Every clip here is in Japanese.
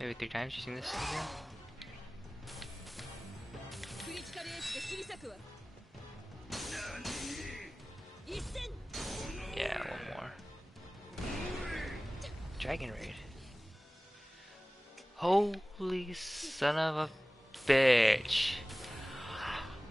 Maybe three times using this again? Yeah, one more. Dragon Raid. Holy son of a bitch.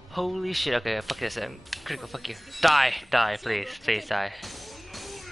Holy shit, okay, fuck this. I'm critical, fuck you. Die, die, please, please die.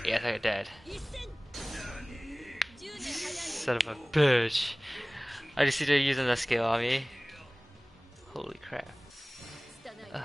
Yes, I'm dead Son of a bitch. I just see they're using that skill on me. Holy crap. Uh.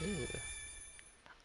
Ooh.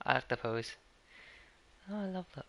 I like the pose. Oh, I love that.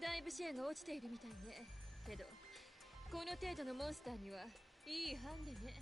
だいぶ視野が落ちているみたいねけどこの程度のモンスターにはいいハンデね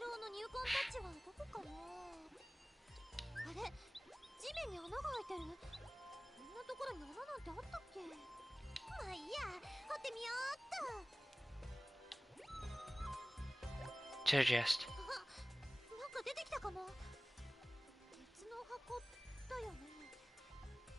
郎の入魂タッチはどこかなあれ？地面に穴が開いてるこんなところに穴なんてあったっけ？まあいいや。掘ってみようっと.なんか出てきたかも鉄の箱だよね。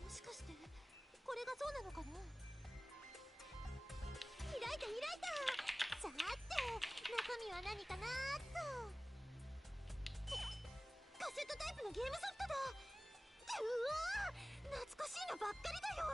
もしかしてこれがそうなのかな？開いた開いたさて中身は何かなっとカセットタイプのゲームソフトだってうわ懐かしいのばっかりだよ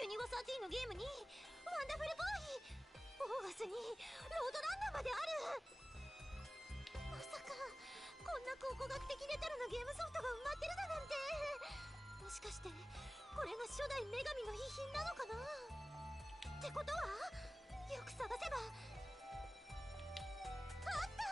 ユニゴ13のゲームにワンダフルボーイオーガスにロードランナーまであるまさかこんな考古学的レトロなゲームソフトが埋まってるだなんてもしかしてこれが初代女神の遺品なのかな？ってことは？よく探せばあった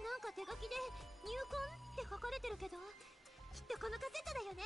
なんか手書きで「入魂」って書かれてるけどきっとこのカセットだよね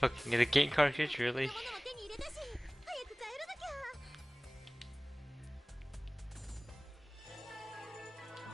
Fucking the game cartridge, really?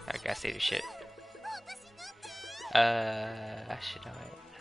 I gotta save your shit. Uh, I should know it.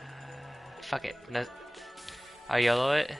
Fuck it. No, I'll yellow it.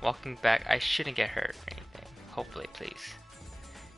Walking back, I shouldn't get hurt or anything. Hopefully, please.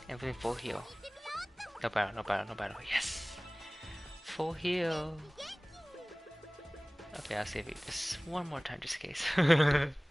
Everything full heal. No battle, no battle, no battle. Yes! Full heal. Okay, I'll save you just one more time just in case.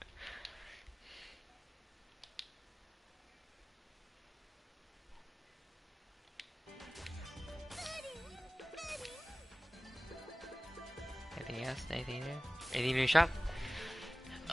new shop?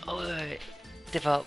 Oh, wait. Develop.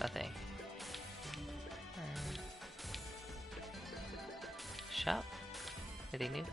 Nothing. Um, shop? Anything new?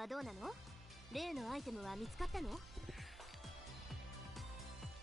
はどうなの？例のアイテムは見つかったの？じ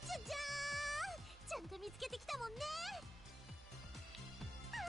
ゃじゃーん！ちゃんと見つけてきたもんね！あ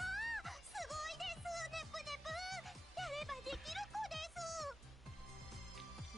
ーすごいです！ネプネプやればできる子です！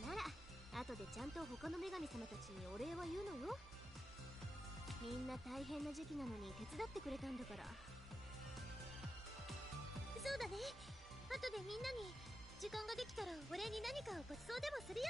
なら後でちゃんと他の女神様たちにお礼は言うのよ。みんな大変な時期なのに手伝ってくれたんだから。そうだね。後でみんなに時間ができたらお礼に何かをごちそうでもするよ。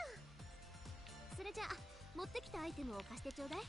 それじゃあ持ってきたアイテムを貸してちょうだい。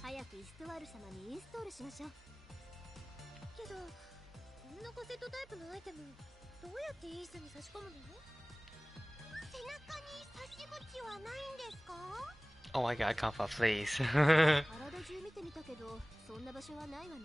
早くイストワール様にインストールしましょう。けどこんなカセットタイプのアイテムどうやってイースに差し込むの？背中に差し口はないんですか？Oh my god, Confa, please. 体中見てみたけどそんな場所はないわ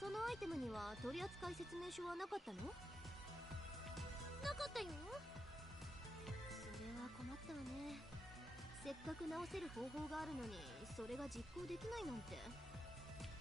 そのアイテムには取扱説明書はなかったの？なかったよ。それは困ったわね。せっかく直せる方法があるのにそれが実行できないなんて。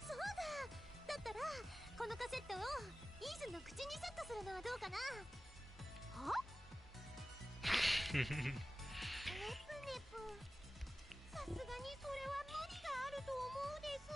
そうだ。だったらこのカセットをイーズンの口にセットするのはどうかな。は？ネプネプ。さすがにそれは無理があると思うです。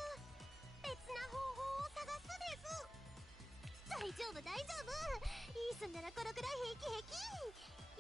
別な方法大丈夫大丈夫イースンならこのくらい平気平気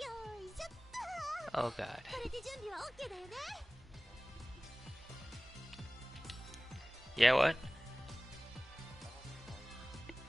よいしょっと Oh god. これで準備は OK だよね Yeah, what?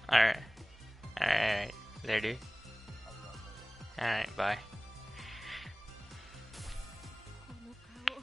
Alright. Alright, there, dude. Alright, bye. この顔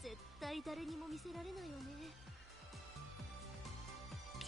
絶対誰にも見せられないわね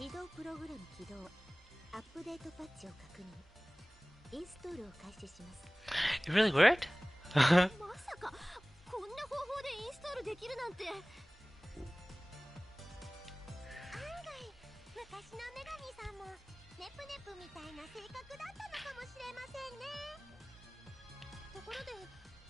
自動プログラム起動アップデートパッチを確認。インストールを開始します。It really worked? まさかこんな方法でインストールできるなんて。案外昔の女神さんもネプネプみたいな性格だったのかもしれませんね。ところで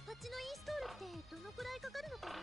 パッチのインストールってどのくらいかかるのかな。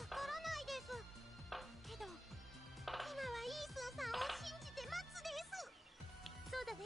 わからないです。けど今はイースンさんを信じうだね。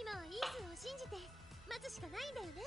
今はイーを信じて待つしかないんだよね、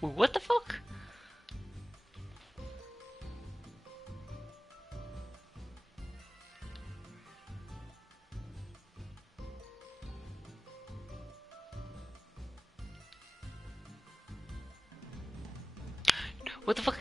what the fuck?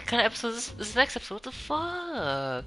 Kind of episode is this? This is next episode. What the fuck?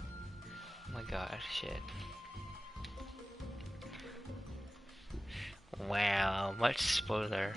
Oh my god, shit. Wow, much spoiler.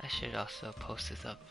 I should also post this up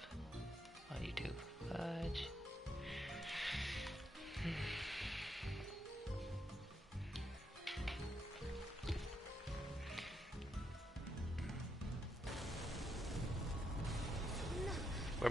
on YouTube. Fudge.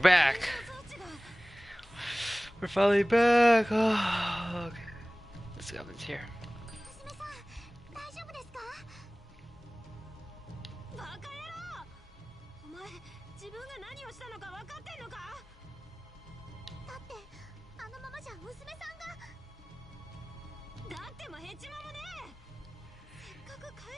We're back. We're finally back. Oh, okay. Let's see what happens here.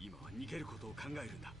今は逃げることを考えるんだ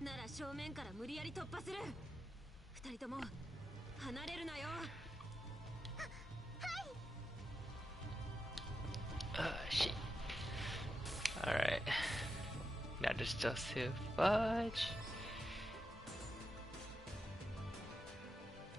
なら正面から無理やり突破する二人とも離れるなよ Uh, shit. Alright. There's just too much.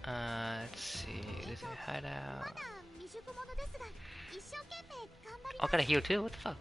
Uh, let's see. There's a ま hideout. だ未熟者ですが一生懸命頑張り Oh, I gotta heal too? What the fuck?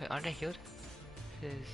Wait, aren't I healed? This is...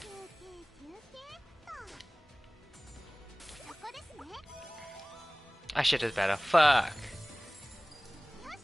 休憩休憩っとそこですね I should have better. Fuck!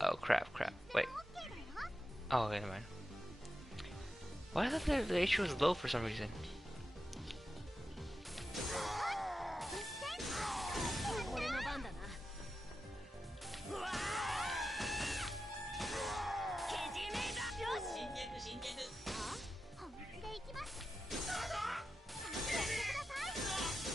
Oh, crap, crap. Wait. オッケーだよ Oh, wait a minute. Why I thought the, the HP was low for some reason? Healed.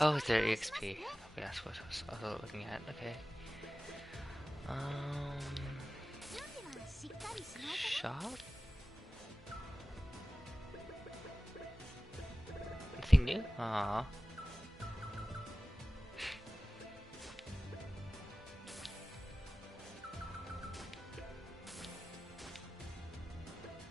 Oh, it's their EXP. Okay, that's what I was also looking at. Okay. Um... 準備はしっかりしないとね Shop? new? Aww.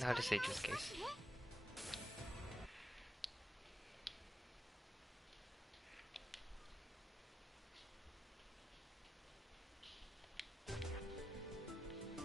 Now to case.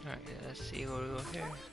Alright, let's see what we got here.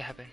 Gonna happen?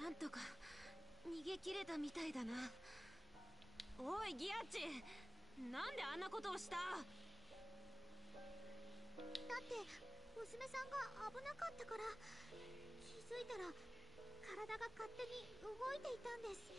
なんとか逃げ切れたみたいだな。おいギアッチ。なんであんなことをした？だって娘さんが危なかったから。気づいたら体が勝手に動いていたんです。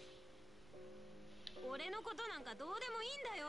俺のことなんかどうでもいいんだよ。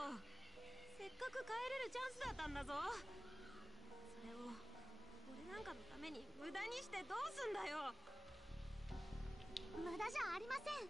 せっかく帰れるチャンスだったんだぞ。それを俺なんかのために無駄にしてどうすんだよ。無駄じゃありません。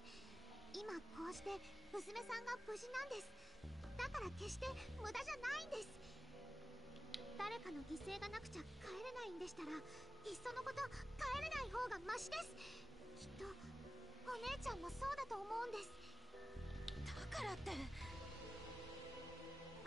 今こうして娘さんが無事なんです。だから決して無駄じゃないんです。誰かの犠牲がなくちゃ帰れないんでしたらいっそのこと帰れない方がマシです。きっとお姉ちゃんもそうだと思うんです。だからってだ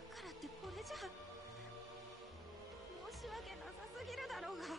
からってこれじゃ申し訳なさすぎるだろうが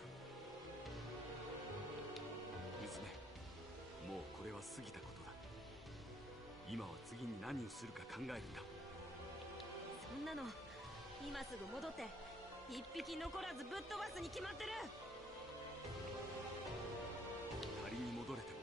娘もうこれは過ぎたことだ。今は次に何をするか考えるんだ。そんなの今すぐ戻って一匹残らずぶっ飛ばすに決まってる。仮に戻れても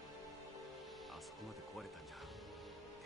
あそこまで壊れたんじゃ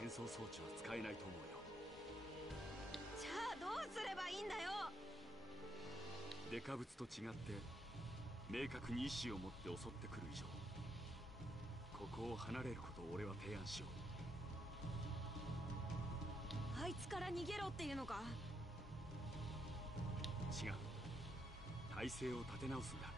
転送装置は使えないと思うよ。じゃあどうすればいいんだよ。デカブツと違って明確に意志を持って襲ってくる以上ここを離れることを俺は提案しよう。あいつから逃げろっていうのか？違う。体勢を立て直すんだ。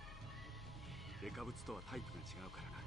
デカブツとはタイプが違うからな。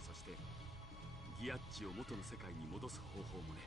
そしてギアッチを元の世界に戻す方法もね。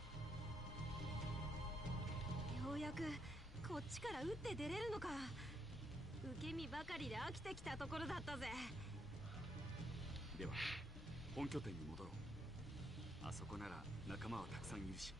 ようやくこっちから打って出れるのか受け身ばかりで飽きてきたところだったぜ。では本拠点に戻ろう。あそこなら仲間はたくさんいるし。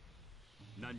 何？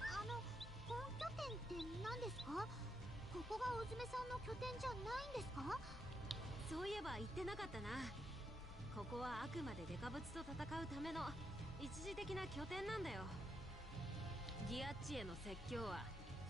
あの本拠点って何ですか？ここがお娘さんの拠点じゃないんですか？そういえば言ってなかったな。ここはあくまでデカブツと戦うための一時的な拠点なんだよ。ギアッチへの説教は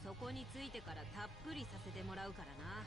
そこについてからたっぷりさせてもらうからな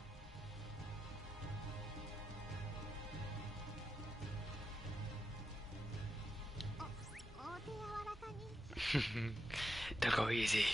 Don't go easy.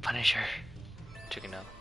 Punisher. Took it out.